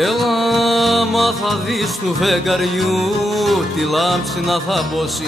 Έλα μα θα δεις του φεγγαριού τη λάμψη να θα μπώσει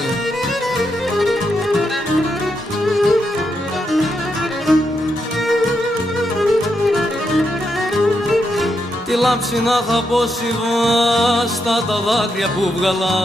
Τη λάμψη να θα μπώσει βάστα τα δάκρυα που βγαλά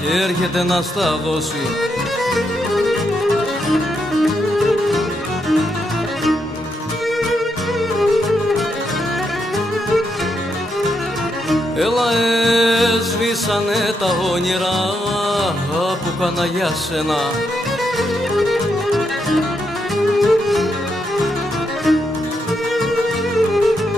και έρχεται να στα δώσει Έλα έσβησανε τα όνειρα που κάνα για σένα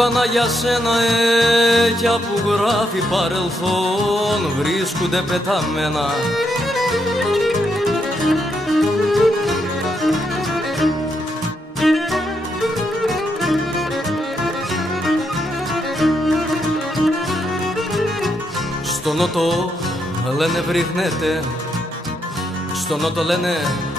Που κάνα για σένα ε, κι που γράφει παρελθόν βρίσκονται πεταμένα. Στο νότο λένε βρίχνεται Στο νότο λένε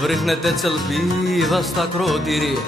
βρίχνεται τσελπίδα στα κρότηρη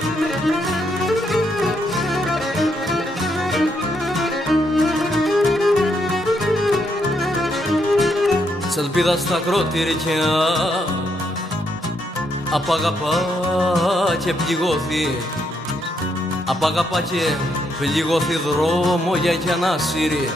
Τσελπίδα στα κρότηρια Απαγαπά και πληγώθη. Απαγαπά και πληγώθη δρόμο για κι ανάσυρη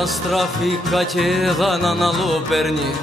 κοινή καταστραφήκα και δάναν άλλο παίρνει.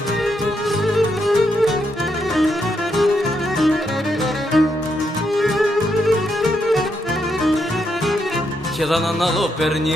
Και δάναν άλλο παίρνει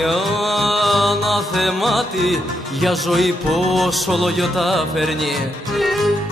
αναθεμάτη για ζωή πως ολογιωτά φέρνει.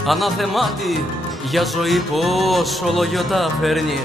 Αναθεμάτη για ζωή πως ολογιωτά φέρνει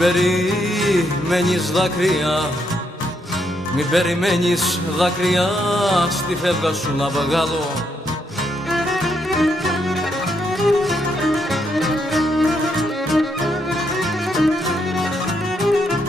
περιμένεις δάκρυα Μην περιμένεις δάκρυα Στη φεύγα σου να βγάλω.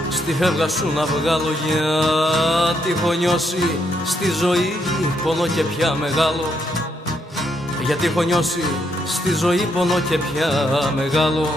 Στη φεύγα σου να βγάλω γιατί έχω νιώσει στη ζωή πόνο και πια μεγάλο. Γιατί έχω νιώσει στη ζωή πόνο και πια μεγάλο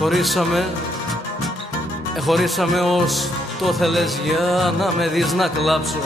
Χωρίσαμε, ε, χωρίσαμε ως το θέλες για να με δεις να κλάψω.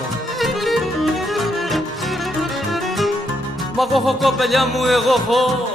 Μα εγώ έχω κοπελιά μου, εγώ έχω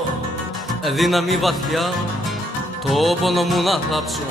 δύναμη βαθιά το πόνο μου να θάψω.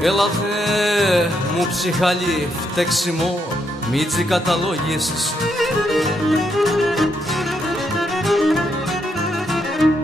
Έλα Θεέ μου ψυχαλή φταίξιμο μη τσι καταλογίσεις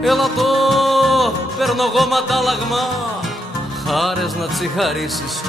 Έλα το παίρνω εγώ ματάλαγμα χάρες να τσιχαρίσεις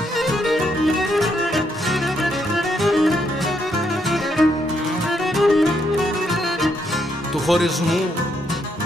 Του χωρισμού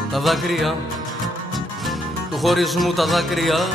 τα δάκρυα Του χωρισμού τα δάκρυα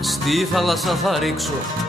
Στη θάλασσα θα ρίξω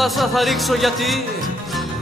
θάλασσα θα ρίξω γιατί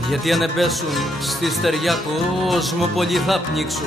Γιατί αν εμπέσουν στη στεριά κόσμο πολύ θα πνίξω.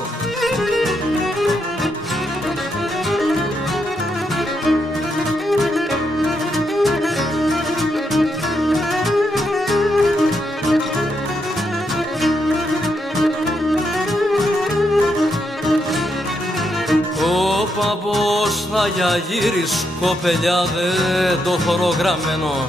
Ο παππούς θα για γύρις κοπελιά δεν το χωρογραμμένο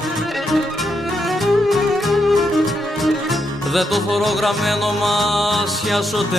Δε το θωρώ γραμμένο μας χιάσοτε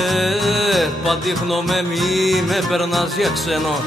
Παντίχνω με μη με περνάς για ξένο.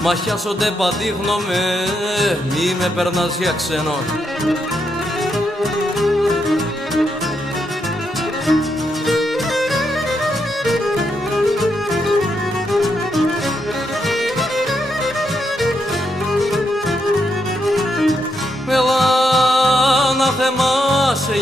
Μα χιάσοτε παντίχνω με μη με περνάς για ξένο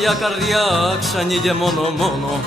για καρδιά ξανή και μόνο μόνο.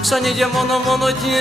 Ξανή και μόνο μόνο και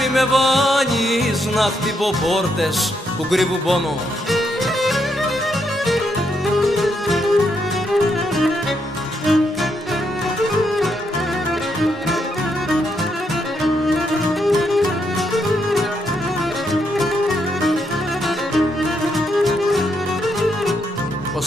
μη με βάνεις να χτυπώ πόρτες που κρύβουν πόνο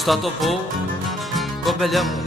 θα το πω κοπελιά μου.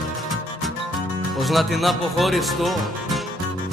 Πώς να την αποχωριστώ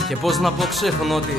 και πώς να πω ξεχνώ τι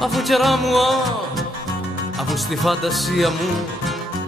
Αφού κερά μου, αφού στη φαντασία μου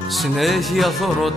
συνέχεια θωρώ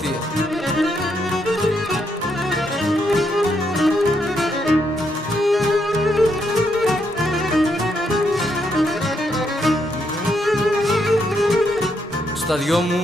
Στα δυο μου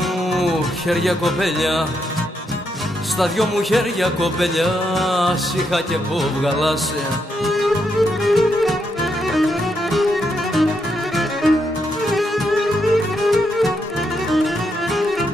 χέρια κοπέλια. Στα δυο μου χέρια κοπέλια Σ' και πω βγαλάσε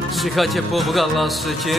Σ' και πω βγαλάσε και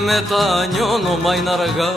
μετανιώνω μα είναι αργά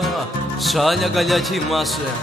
Σ' άλλη αγκαλιά κοιμάσαι.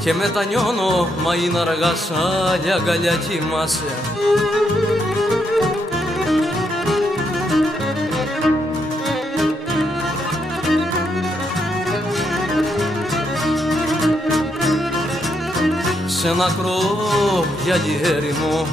Και μετανιώνω μα είναι αργά σ' άλλη αγκαλιά κοιμάσαι σε ένα κρογιάλι έρημο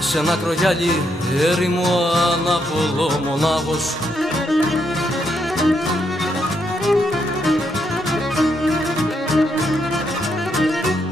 σε ένα κρογιάλι έρημο αναπολώ μονάχος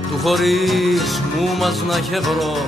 του χωρισμού μας να χευρώ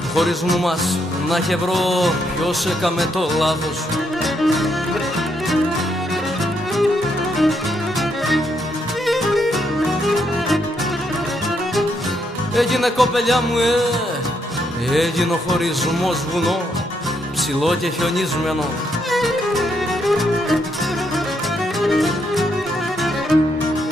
του χωρισμού μας να χευρώ ποιος έκαμε το λάθος Έγινε κοπελιά μου, ε, έγινε ο χωρισμός βουνό, ψηλό και χιονισμένο.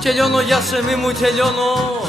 Και λιώνω για σε μη μου και λιώνω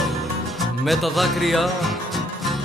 με τα δάκρυα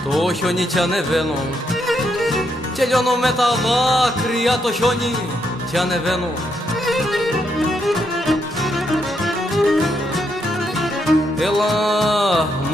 το χιόνι και ανεβαίνω και λιώνω με τα δάκρυα το χιόνι και ανεβαίνω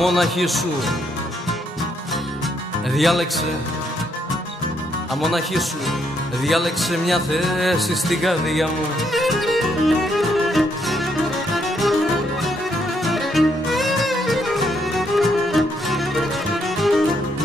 Έλα μοναχή σου Διάλεξε Αμοναχή σου Διάλεξε μια θέση στην καρδιά μου.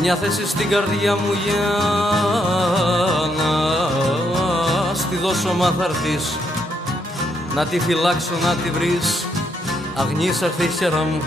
Μια θέση στην καρδιά μου για να στη δώσω μαθαρτής Να τη φυλάξω να τη βρεις. Αγνής αρχίσερα μου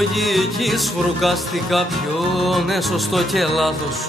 η λογική σφρουκάστηκα ποιον είναι σωστό και λάθος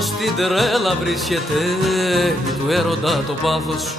στην τρέλα βρίσκεται του έρωτα το πάθος.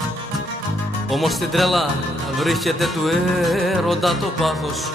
Όμως στην τρέλα βρίσκεται του έρωτα το πάθος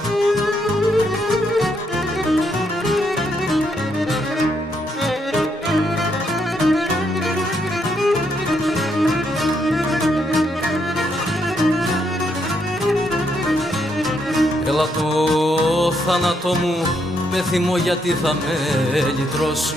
Έλα το θάνατό μου με θυμό γιατί θα με λυτρώσει.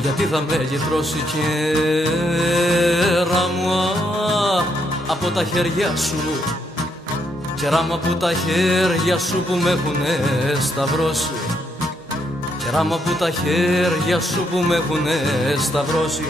Γιατί θα με γετρώσει κέρα μου από τα χέρια σου. Κεράμα από τα χέρια σου που με έχουνε σταυρώσει Κεράμα από τα χέρια σου που με έχουνε σταυρώσει.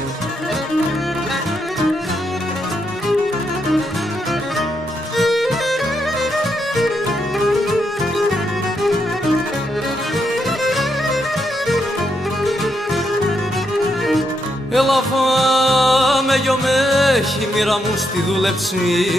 Έλα φάμε γιο με έχει μοίρα μου στη δούλεψη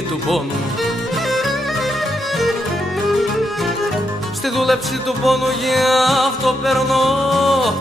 του πόνου Στη δούλεψη του πόνου γι' αυτό περνώ.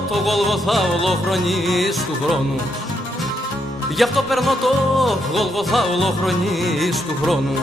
Το γολγοθά ολοχρονής του χρόνου. Γι' αυτό περνώ το γολγοθά ολοχρονής του χρόνου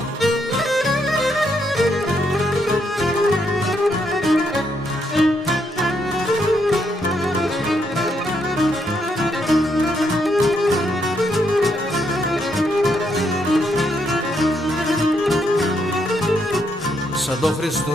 το Χριστό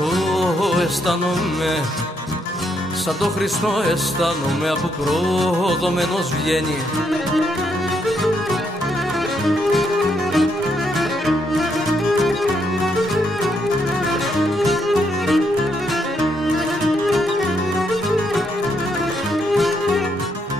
αισθάνομαι Σαν το Χριστό αισθάνομαι από προδομένος βγαίνει.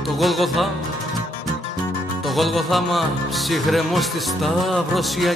Το Γολγοθά, το Γολγοθά μα ψυχρεμός στη Σταύρος η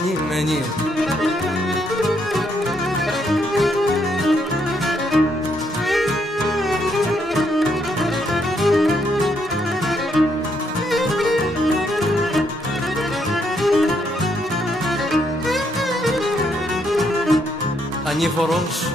ανημένη Ανήφορος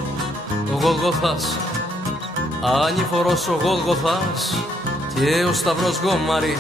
ο Γολγοθάς. Ανήφορος ο Γολγοθάς και ο Σταυρός Γόμαρη.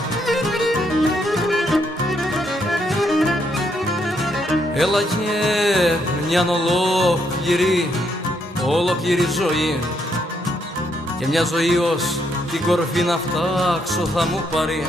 Έλα και μια ολόκληρη, ολόκληρη ζωή. Και μια ζωή ως την κορφή να φτάξω θα μου πάρει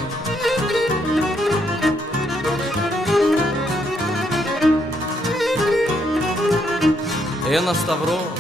Ένα σταυρό,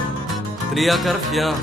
τρία καρφιά.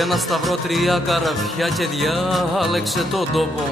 Ένα σταυρό, τρία καρφιά και διάλεξε τον τόπο.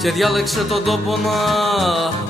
Και διάλεξε τον τόπο να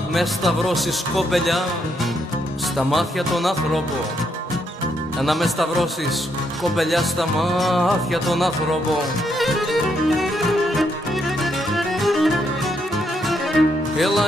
με σταυρώσεις κοπελιά Στα μάτια των ανθρώπων. Να με σταυρώσεις κοπελιά στα μάτια των ανθρώπων. Έλα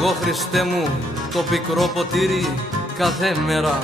εγώ Χριστέ μου το πικρό ποτήρι κάθε μέρα.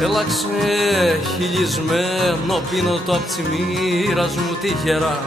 Έλα ξεχυλισμένο πίνω το απ' μοίρας μου τυχερά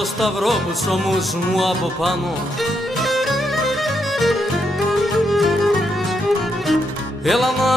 το σταυρό που σωμούς μου από πάνω. Έλα να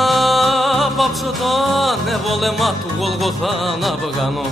πάψω το ανεβολεμά του Γολγοθά να βγάνω.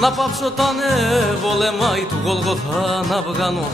Να πάψω το ανεβολεμά του Γολγοθά να βγάνω